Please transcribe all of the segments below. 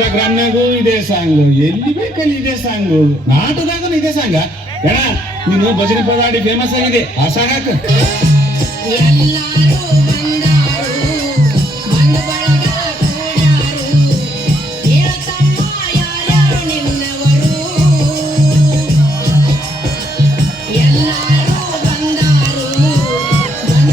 ಇನ್ಸ್ಟಾಗ್ರಾಮ್ನಾಗೂ ಇದೆ ಸಾಂಗ್. ಎಲ್ಲಿ ಬೇಕಲ್ಲಿ ಇದೇ ಸಾಂಗ್? ನಾಟದಾಗ ಇದೆ ಸಾಂಗ. ಏನ ನೀನು ಭಜನೆ ಪದಾಡಿ ಫೇಮಸ್ ಆಗಿದೆ. ಆ ಸಾಂಗ್ ಹಾಕ.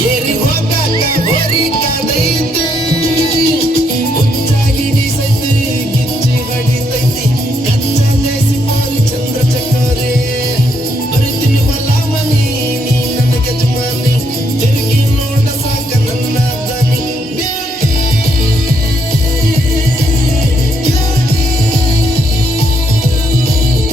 Jerry Waka, Kavari,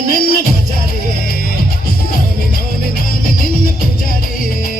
ನಿನ್ನ ಪೂಜಾರಿ ನಾನು ನಾನು ನಾನು ನಿನ್ನ ಪೂಜಾರಿಯೇ